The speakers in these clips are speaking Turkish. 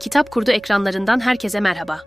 Kitap Kurdu ekranlarından herkese merhaba.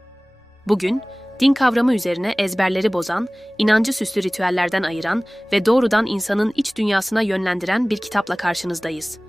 Bugün din kavramı üzerine ezberleri bozan, inancı süslü ritüellerden ayıran ve doğrudan insanın iç dünyasına yönlendiren bir kitapla karşınızdayız.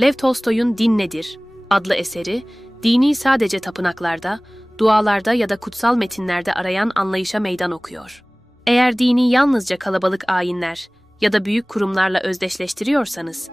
Lev Tolstoy'un Din Nedir? adlı eseri, dini sadece tapınaklarda, dualarda ya da kutsal metinlerde arayan anlayışa meydan okuyor. Eğer dini yalnızca kalabalık ayinler ya da büyük kurumlarla özdeşleştiriyorsanız,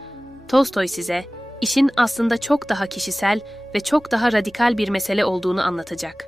Tolstoy size işin aslında çok daha kişisel ve çok daha radikal bir mesele olduğunu anlatacak.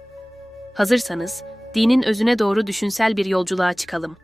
Hazırsanız, dinin özüne doğru düşünsel bir yolculuğa çıkalım.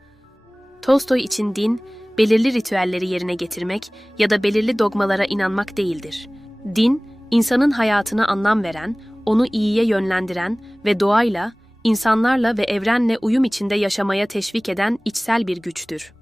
Tolstoy için din, belirli ritüelleri yerine getirmek ya da belirli dogmalara inanmak değildir. Din, insanın hayatına anlam veren, onu iyiye yönlendiren ve doğayla, insanlarla ve evrenle uyum içinde yaşamaya teşvik eden içsel bir güçtür.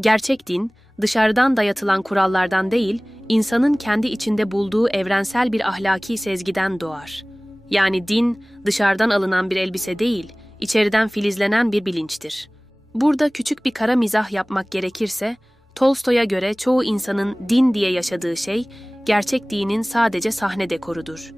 Gerçek din, dışarıdan dayatılan kurallardan değil, insanın kendi içinde bulduğu evrensel bir ahlaki sezgiden doğar. Yani din, dışarıdan alınan bir elbise değil, içeriden filizlenen bir bilinçtir. Burada küçük bir kara mizah yapmak gerekirse, Tolstoy'a göre çoğu insanın din diye yaşadığı şey, gerçek dinin sadece sahne dekorudur.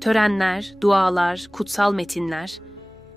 Törenler, dualar, kutsal metinler.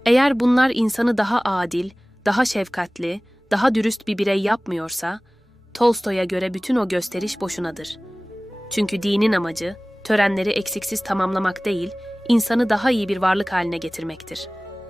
Eğer bunlar insanı daha adil, daha şefkatli, daha dürüst bir birey yapmıyorsa, Tolstoy'a göre bütün o gösteriş boşunadır. Çünkü dinin amacı, törenleri eksiksiz tamamlamak değil, insanı daha iyi bir varlık haline getirmektir.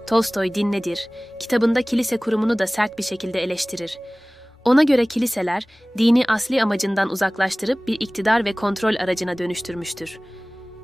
Tolstoy din nedir? Kitabında kilise kurumunu da sert bir şekilde eleştirir. Ona göre kiliseler, dini asli amacından uzaklaştırıp bir iktidar ve kontrol aracına dönüştürmüştür.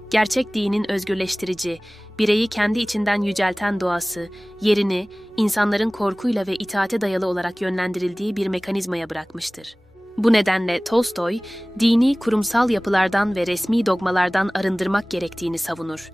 Gerçek dinin özgürleştirici, bireyi kendi içinden yücelten doğası, yerini insanların korkuyla ve itaate dayalı olarak yönlendirildiği bir mekanizmaya bırakmıştır. Bu nedenle Tolstoy, dini kurumsal yapılardan ve resmi dogmalardan arındırmak gerektiğini savunur.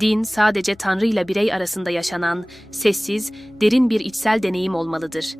Din sadece Tanrı ile birey arasında yaşanan, sessiz, derin bir içsel deneyim olmalıdır.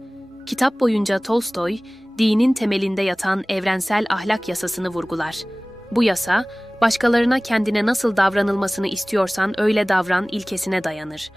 Kitap boyunca Tolstoy, dinin temelinde yatan evrensel ahlak yasasını vurgular. Bu yasa, başkalarına kendine nasıl davranılmasını istiyorsan öyle davran ilkesine dayanır.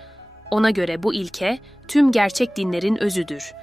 Ona göre bu ilke tüm gerçek dinlerin özüdür.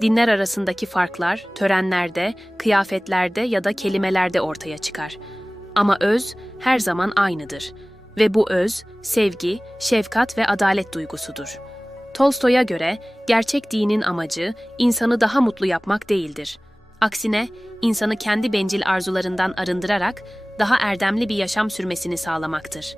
Dinler arasındaki farklar törenlerde, kıyafetlerde ya da kelimelerde ortaya çıkar. Ama öz her zaman aynıdır ve bu öz sevgi, şefkat ve adalet duygusudur. Tolstoy'a göre gerçek dinin amacı insanı daha mutlu yapmak değildir. Aksine insanı kendi bencil arzularından arındırarak daha erdemli bir yaşam sürmesini sağlamaktır.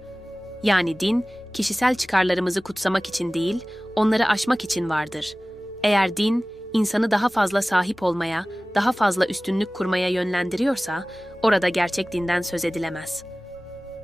Yani din, kişisel çıkarlarımızı kutsamak için değil, onları aşmak için vardır. Eğer din, insanı daha fazla sahip olmaya, daha fazla üstünlük kurmaya yönlendiriyorsa, orada gerçek dinden söz edilemez.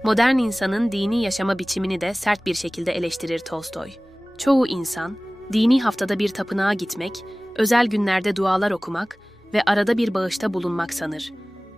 Modern insanın dini yaşama biçimini de sert bir şekilde eleştirir Tolstoy. Çoğu insan, dini haftada bir tapınağa gitmek, özel günlerde dualar okumak ve arada bir bağışta bulunmak sanır.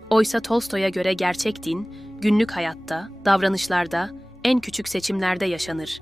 Oysa Tolstoy'a göre gerçek din, günlük hayatta, davranışlarda, en küçük seçimlerde yaşanır.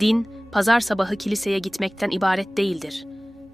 Din, pazar sabahı kiliseye gitmekten ibaret değildir.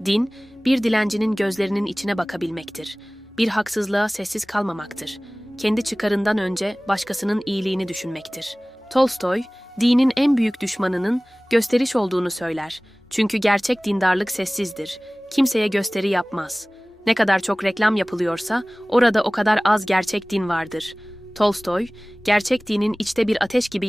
Din, bir dilencinin gözlerinin içine bakabilmektir. Bir haksızlığa sessiz kalmamaktır. Kendi çıkarından önce başkasının iyiliğini düşünmektir. Tolstoy, dinin en büyük düşmanının gösteriş olduğunu söyler. Çünkü gerçek dindarlık sessizdir. Kimseye gösteri yapmaz. Ne kadar çok reklam yapılıyorsa orada o kadar az gerçek din vardır. Tolstoy, gerçek dinin içte bir ateş gibi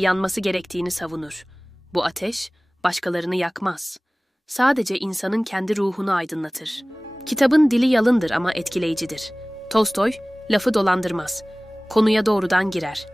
yanması gerektiğini savunur. Bu ateş başkalarını yakmaz. Sadece insanın kendi ruhunu aydınlatır. Kitabın dili yalındır ama etkileyicidir. Tolstoy lafı dolandırmaz. Konuya doğrudan girer.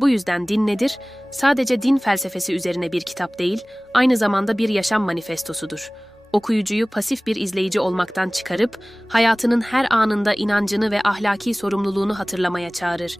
Bu yüzden din nedir? Sadece din felsefesi üzerine bir kitap değil, aynı zamanda bir yaşam manifestosudur. Okuyucuyu pasif bir izleyici olmaktan çıkarıp, hayatının her anında inancını ve ahlaki sorumluluğunu hatırlamaya çağırır.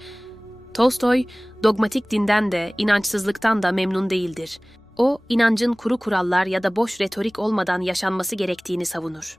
Tolstoy, dogmatik dinden de, inançsızlıktan da memnun değildir. O, inancın kuru kurallar ya da boş retorik olmadan yaşanması gerektiğini savunur.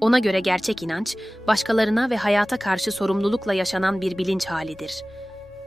Ona göre gerçek inanç, başkalarına ve hayata karşı sorumlulukla yaşanan bir bilinç halidir.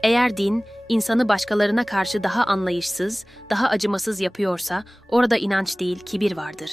Eğer din, insanı başkalarına karşı daha anlayışsız, daha acımasız yapıyorsa, orada inanç değil, kibir vardır.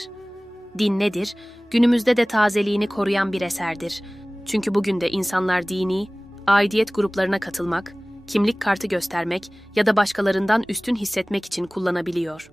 Din nedir? Günümüzde de tazeliğini koruyan bir eserdir. Çünkü bugün de insanlar dini, aidiyet gruplarına katılmak, kimlik kartı göstermek ya da başkalarından üstün hissetmek için kullanabiliyor.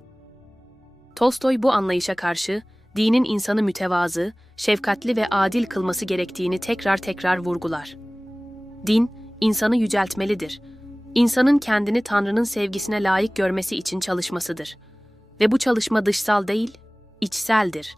Tolstoy bu anlayışa karşı, dinin insanı mütevazı, şefkatli ve adil kılması gerektiğini tekrar tekrar vurgular. Din, insanı yüceltmelidir. insanın kendini Tanrı'nın sevgisine layık görmesi için çalışmasıdır. Ve bu çalışma dışsal değil, içseldir.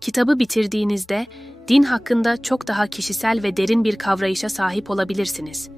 Kitabı bitirdiğinizde din hakkında çok daha kişisel ve derin bir kavrayışa sahip olabilirsiniz.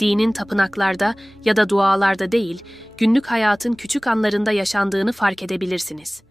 Dinin tapınaklarda ya da dualarda değil, günlük hayatın küçük anlarında yaşandığını fark edebilirsiniz.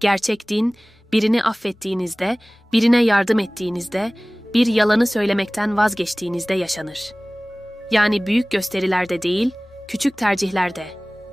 Gerçek din, birini affettiğinizde, birine yardım ettiğinizde, bir yalanı söylemekten vazgeçtiğinizde yaşanır. Yani büyük gösterilerde değil, küçük tercihlerde.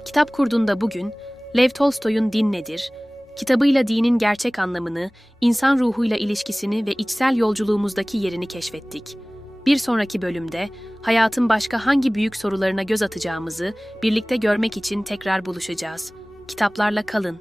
Kitap kurduğunda bugün, Lev Tolstoy'un Din Nedir? Kitabıyla dinin gerçek anlamını, insan ruhuyla ilişkisini ve içsel yolculuğumuzdaki yerini keşfettik. Bir sonraki bölümde hayatın başka hangi büyük sorularına göz atacağımızı birlikte görmek için tekrar buluşacağız. Kitaplarla kalın.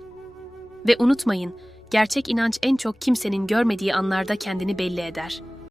Ve unutmayın, gerçek inanç en çok kimsenin görmediği anlarda kendini belli eder.